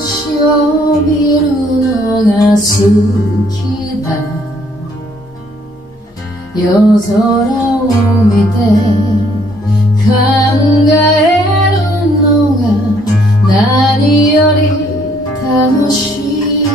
星を見るのが好きだ。夜空を見て考えるのが何より楽しい。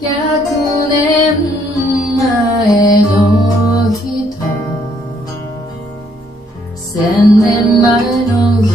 100年前年前の人。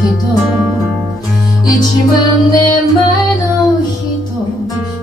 一万年前の人。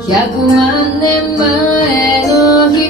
100万年前の人。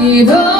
いろ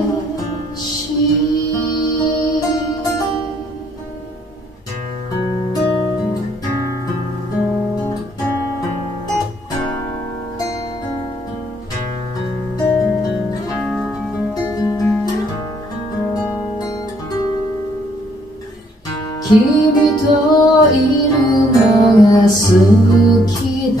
君といるのが好きだ。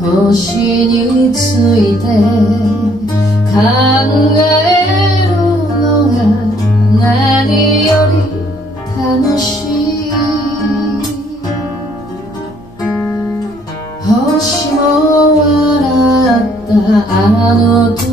星について考えるのが何より楽しい。星も笑ったあの時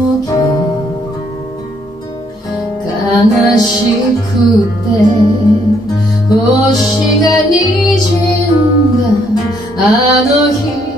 悲しくて星が滲んだあの日。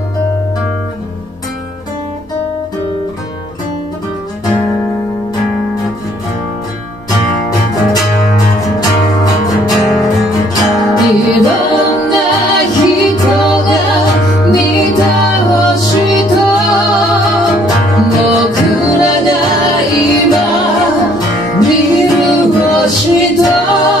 る星